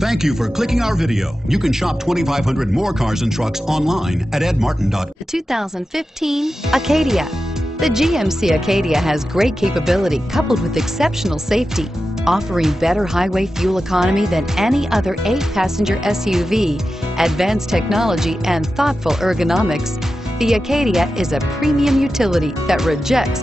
Thank you for clicking our video. You can shop 2,500 more cars and trucks online at edmartin.com. The 2015 Acadia. The GMC Acadia has great capability coupled with exceptional safety, offering better highway fuel economy than any other eight-passenger SUV, advanced technology, and thoughtful ergonomics. The Acadia is a premium utility that rejects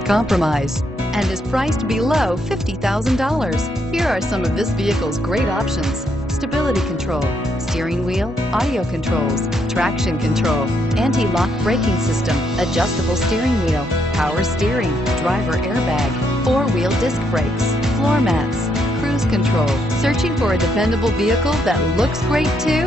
compromise and is priced below $50,000. Here are some of this vehicle's great options. Stability control, steering wheel, audio controls, traction control, anti-lock braking system, adjustable steering wheel, power steering, driver airbag, four-wheel disc brakes, floor mats, cruise control. Searching for a dependable vehicle that looks great too?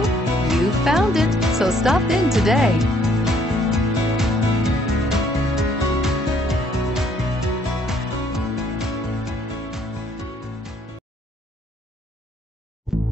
You found it, so stop in today.